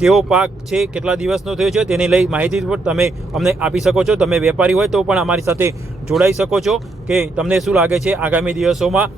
કેવો પાક છે, કેટલા દિવસનો થયો છે, તેને લઈ માહિતી પણ તમે અમને આપી શકો છો. તમે વેપારી હોય તો પણ અમારી સાથે જોડાઈ શકો છો કે તમને શું લાગે છે આગામી દિવસોમાં.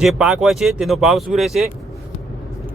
જે પાક હોય છે, તેનો ભાવ શું રહેશે?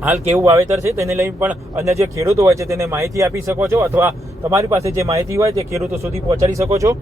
હાલ કેવું વાવેતર છે, તેને લઈને પણ અન્ય જે ખેડૂતો હોય છે, તેને માહિતી આપી શકો છો અથવા તમારી પાસે જે માહિતી હોય તે ખેડૂતો સુધી પહોંચાડી શકો છો.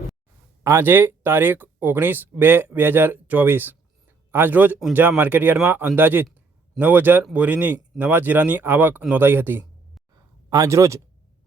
આજે તારીખ ઓગણીસ બે બે હજાર ચોવીસ. આજરોજ ઊંઝા માર્કેટયાર્ડમાં અંદાજિત નવ હજાર બોરીની નવા જીરાની આવક નોંધાઈ હતી. આજરોજ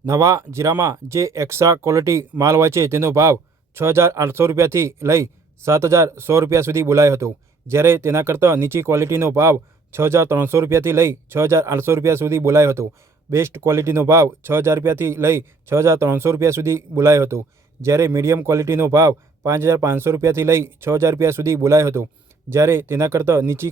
નવા જીરામાં જે એક્સ્ટ્રા ક્વોલિટી માલ હોય છે તેનો ભાવ છ હજાર આઠસો રૂપિયાથી લઈ સાત હજાર સો રૂપિયા સુધી બોલાયો હતો. જ્યારે તેના કરતાં નીચી ક્વોલિટીનો ભાવ છ હજાર ત્રણસો રૂપિયાથી લઈ છ હજાર આઠસો રૂપિયા સુધી બોલાયો હતો. બેસ્ટ ક્વોલિટીનો ભાવ છ હજાર રૂપિયાથી લઈ છ હજાર ત્રણસો રૂપિયા સુધી બોલાયો હતો. જ્યારે મીડિયમ ક્વોલિટીનો ભાવ પાંચ હજાર પાંચસો રૂપિયાથી લઈ છ હજાર રૂપિયા સુધી બોલાયો હતો. જ્યારે તેના કરતાં નીચી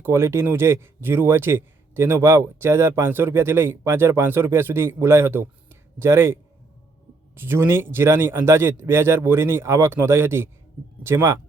ક્વોલિટીનું જે જીરું હોય છે, તેનો ભાવ ચાર હજાર પાંચસો રૂપિયાથી લઈ પાંચ હજાર પાંચસો રૂપિયા સુધી બોલાયો હતો. જ્યારે જૂની જીરાની અંદાજિત બે હજાર બોરીની આવક નોંધાઈ હતી, જેમાં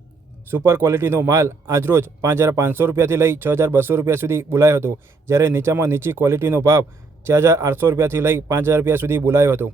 સુપર ક્વોલિટીનો માલ આજરોજ પાંચ હજાર પાંચસો રૂપિયાથી લઈ છ હજાર બસો રૂપિયા સુધી બોલાયો હતો. જ્યારે નીચામાં નીચી ક્વોલિટીનો ભાવ ચાર હજાર આઠસો રૂપિયાથી લઈ પાંચ હજાર રૂપિયા સુધી બોલાયો હતો.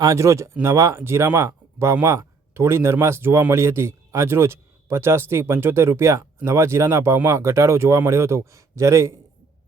આજરોજ નવા જીરામાં ભાવમાં થોડી નરમાશ જોવા મળી હતી. આજરોજ પચાસથી પંચોતેર રૂપિયા નવા જીરાના ભાવમાં ઘટાડો જોવા મળ્યો હતો, જ્યારે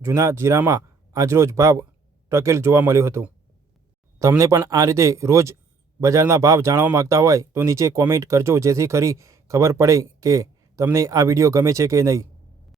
જૂના જીરામાં આજરોજ ભાવ ટકેલ જોવા મળ્યો હતો. તમને પણ આ રીતે રોજ બજારના ભાવ જાણવા માગતા હોય તો નીચે કોમેન્ટ કરજો, જેથી ખરી ખબર પડે કે તમને આ વીડિયો ગમે છે કે નહીં.